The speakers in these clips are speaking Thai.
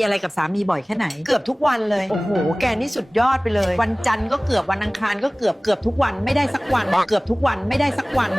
มีอะไรกับสามีบ่อยแค่ไหน เกือบทุกวันเลย โอ้โห แกนี่สุดยอดไปเลย วันจันทร์ก็เกือบวันอังคารก็เกือบเกือบทุกวันไม่ได้สักวัน เกือบทุกวันไม่ได้สักวัน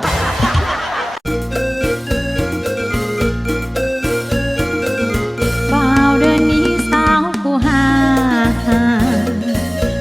บ่าวเดือนนี้สาวผู้หา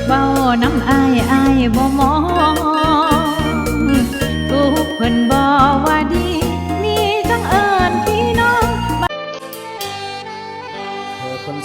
เบาน้ำอายอายบ่มอง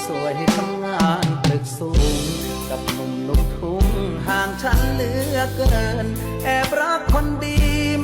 สวยทำงานตึกสูง กับหนุ่มลูกทุ่งห่างฉันเหลือเกิน แอบรักคนดี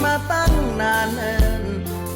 มาตั้งนานเอิน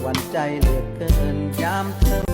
วันใจเหลือเกินยามเธอ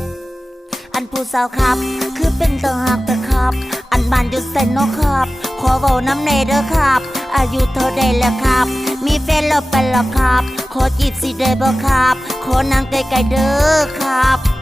อันผู้สาวครับ คือเป็นตาหักแตะครับ อันบานอยู่เซนโนครับ ขอเว้าน้ำเนเด้อครับ อายุเท่าใดแล้วครับ มีแฟนแล้วเป็นแล้วครับ ขอจีบสิได้บ่ครับ ขอนางไกลๆเด้อครับ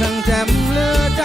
ช่างแจ่มเลือใจ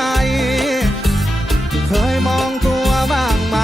เคยมองตัวบ้างไหม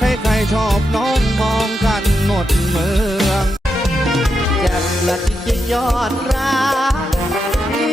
ให้ใครชอบน้องมองกันหมดเมืองแจ่มละที่ยอดรักที่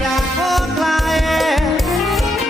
อยากขอใคร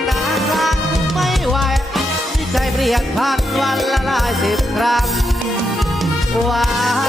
นานกลางคไม่ไหวใจเปลี่ยนพันวันละหลายสิบครั้งว่า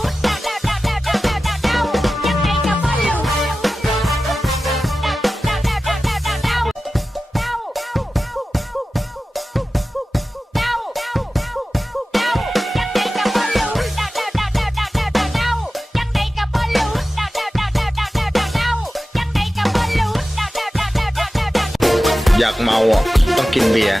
เมาอะต้องกินเบียร์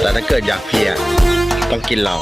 แต่ถ้าเกิดอยากเพียต้องกินเหล้า